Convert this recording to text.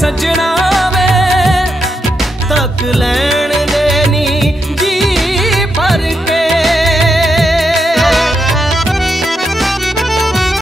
ਸਜਣਾ ਵੇ ਤੱਕ ਲੈਣ